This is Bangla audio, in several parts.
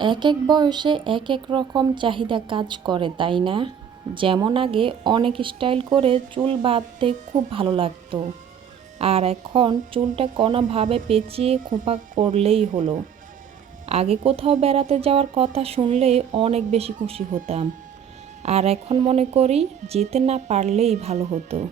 এক এক বয়সে এক এক রকম চাহিদা কাজ করে, তাই না? যেমন আগে অনেক স্টাইল করে চুল বাঁধতে খুব ভালো লাগতো। আর এখন চুলটা কোনোভাবে পেঁচিয়ে খোঁপা করলেই হলো। আগে কোথাও বেড়াতে যাওয়ার কথা শুনলে অনেক বেশি খুশি হতাম। আর এখন মনে করি যেতে না পারলেই ভালো হতো।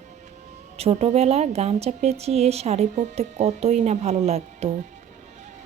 ছোটবেলা গামছা পেঁচিয়ে শাড়ি পরতে কতই না ভালো লাগতো।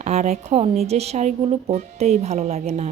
আর এখন নিজের শাড়িগুলো পরতেই ভালো লাগে না।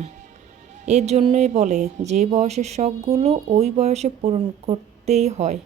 এর জন্যই বলে যে বয়সের শখগুলো ওই বয়সে পূরণ করতেই হয়।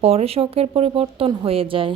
পরে শখের পরিবর্তন হয়ে যায়।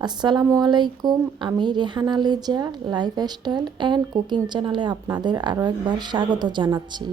আসসালামু আলাইকুম, আমি Rehana Liza lifestyle and cooking চ্যানেলে আপনাদের আরও একবার স্বাগত জানাচ্ছি।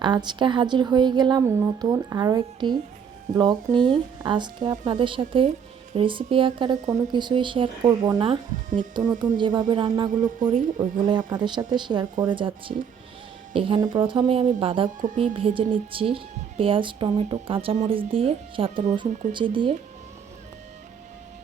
আজকে হাজির হয়ে গেলাম নতুন আরও একটি ব্লগ নিয়ে। আজকে আপনাদের সাথে রেসিপি আকারে কোনো কিছুই শেয়ার করব না। নিত্য নতুন যেভাবে রান্নাগুলো করি, ওইগুলোই আপনাদের সাথে শেয়ার করে যাচ্ছি। এখানে প্রথমে আমি বাঁধাকপি ভেজে নিচ্ছি, পেঁয়াজ, টমেটো, কাঁচামরিচ দিয়ে, সাথে রসুন কুচি দিয়ে।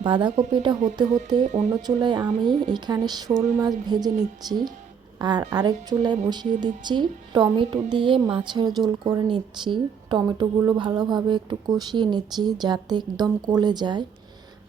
বাঁধাকপিটা হতে হতে অন্য চুলায় আমি এখানে শোল মাছ ভেজে নিচ্ছি আর আরেক চুলায় বসিয়ে দিচ্ছি টমেটো দিয়ে মাছের ঝোল করে নিচ্ছি। টমেটোগুলো ভালোভাবে একটু কষিয়ে নিচ্ছি যাতে একদম কলে যায়।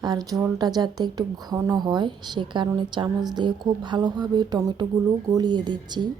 আর ঝোলটা যাতে একটু ঘন হয়, সে কারণে চামচ দিয়ে খুব ভালোভাবে টমেটোগুলো গলিয়ে দিচ্ছি।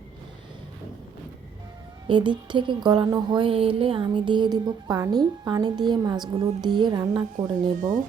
এদিক থেকে গলানো হয়ে এলে আমি দিয়ে দিব পানি। পানি দিয়ে মাছগুলো দিয়ে রান্না করে নেব।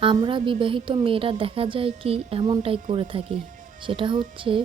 আমরা বিবাহিত মেয়েরা দেখা যায় কি এমনটাই করে থাকি। সেটা হচ্ছে,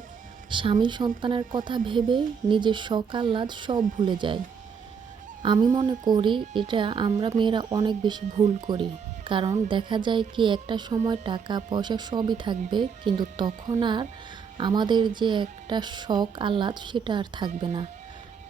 স্বামী সন্তানের কথা ভেবে নিজের শখ আহ্লাদ সব ভুলে যায়। আমি মনে করি এটা আমরা মেয়েরা অনেক বেশি ভুল করি। কারণ দেখা যায় কি, একটা সময় টাকা, পয়সা সবই থাকবে, কিন্তু তখন আর আমাদের যে একটা শখ, আহ্লাদ, সেটা আর থাকবে না।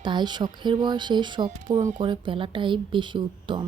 তাই শখের বয়সে শখ পূরণ করে ফেলাটাই বেশি উত্তম।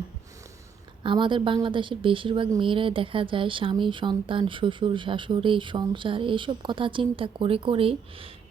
আমাদের বাংলাদেশের বেশিরভাগ মেয়েরাই দেখা যায় স্বামী, সন্তান, শ্বশুর, শাশুড়ি, সংসার, এসব কথা চিন্তা করে করে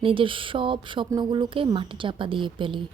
নিজের সব স্বপ্নগুলোকে মাটি চাপা দিয়ে ফেলি।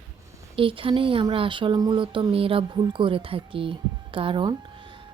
এইখানেই আমরা আসলে মূলত মেয়েরা ভুল করে থাকি। কারণ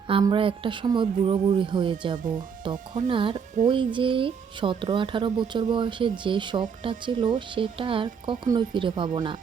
আমরা একটা সময় বুড়ো বুড়ি হয়ে যাব। তখন আর ওই যে সতেরো আঠারো বছর বয়সে যে শখটা ছিল, সেটা আর কখনোই ফিরে পাবো না।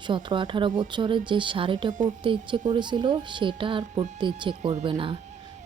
সতেরো আঠারো বছরে যে শাড়িটা পরতে ইচ্ছে করেছিল, সেটা আর পরতে ইচ্ছে করবে না।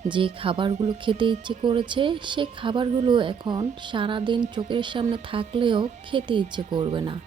যে খাবারগুলো খেতে ইচ্ছে করেছে, সে খাবারগুলো এখন সারাদিন চোখের সামনে থাকলেও খেতে ইচ্ছে করবে না।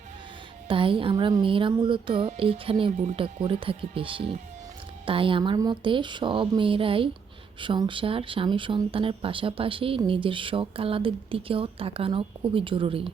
তাই আমরা মেয়েরা মূলত এইখানে ভুলটা করে থাকি বেশি। তাই আমার মতে সব মেয়েরাই সংসার, স্বামী সন্তানের পাশাপাশি নিজের শখ আলাদের দিকেও তাকানো খুবই জরুরি।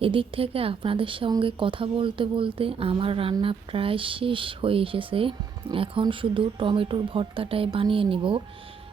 এদিক থেকে আপনাদের সঙ্গে কথা বলতে বলতে আমার রান্না প্রায় শেষ হয়ে এসেছে। এখন শুধু টমেটোর ভর্তাটাই বানিয়ে নিব।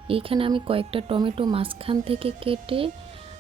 এইখানে আমি কয়েকটা টমেটো মাঝখান থেকে কেটে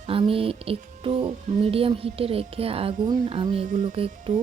আমি একটু মিডিয়াম হিটে রেখে আগুন, আমি এগুলোকে একটু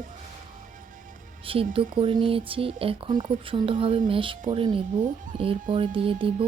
সিদ্ধ করে নিয়েছি। এখন খুব সুন্দরভাবে ম্যাশ করে নেব। এরপরে দিয়ে দিব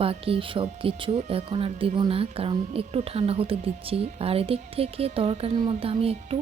বাকি সব কিছু এখন আর দিব না, কারণ একটু ঠান্ডা হতে দিচ্ছি। আর এদিক থেকে তরকারির মধ্যে আমি একটু,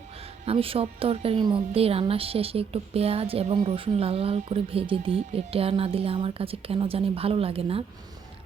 আমি সব তরকারির মধ্যে রান্নার শেষে একটু পেঁয়াজ এবং রসুন লাল লাল করে ভেজে দিই। এটা না দিলে আমার কাছে কেন জানি ভালো লাগে না।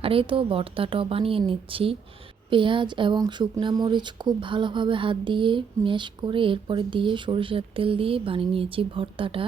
আর এই তো ভর্তাটাও বানিয়ে নিচ্ছি। পেঁয়াজ এবং শুকনো মরিচ খুব ভালোভাবে হাত দিয়ে ম্যাশ করে এরপরে দিয়ে সরিষার তেল দিয়ে বানিয়ে নিয়েছি ভর্তাটা।